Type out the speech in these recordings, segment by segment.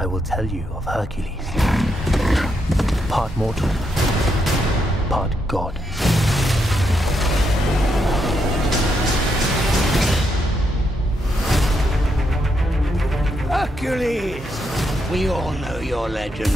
I will tell you of Hercules. Part mortal, part god. Hercules! We all know your legend.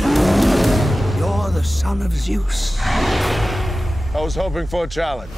You're the son of Zeus. I was hoping for a challenge.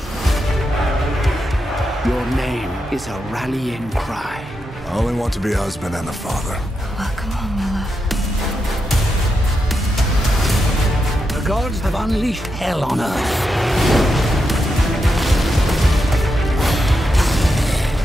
Your name is a rallying cry. I only want to be a husband and a father. Welcome home, my love. The gods have unleashed hell on Earth.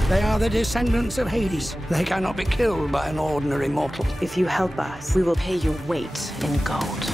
They are the descendants of Hades. They cannot be killed by an ordinary mortal. If you help us, we will pay your weight in gold.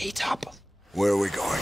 Eat up. Where are we going?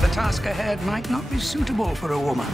The task ahead might not be suitable for a woman.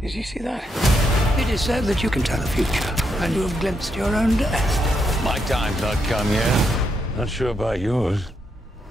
Did you see that? It is said that you can tell the future, and you have glimpsed your own death. My time's not come yet. Not sure about yours.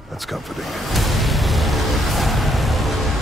That's comforting.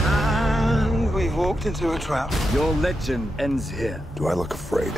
And we've walked into a trap. Your legend ends here. Do I look afraid?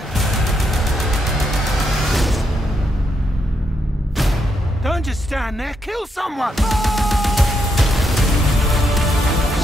Don't just stand there, kill someone!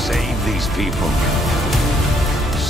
Save these people.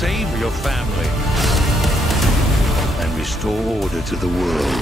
Save your family. And restore order to the world.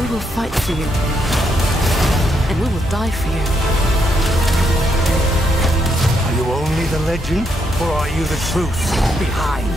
We will fight for you. And we will die for you. Are you only the legend, or are you the truth behind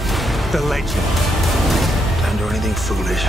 the legend? Don't do anything foolish.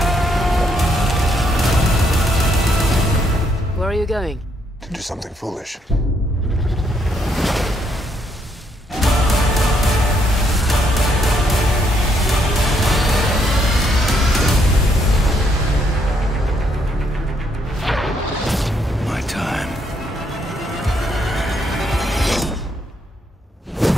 Where are you going? To do something foolish.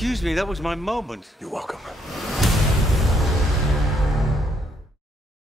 Excuse me, that was my moment. You're welcome.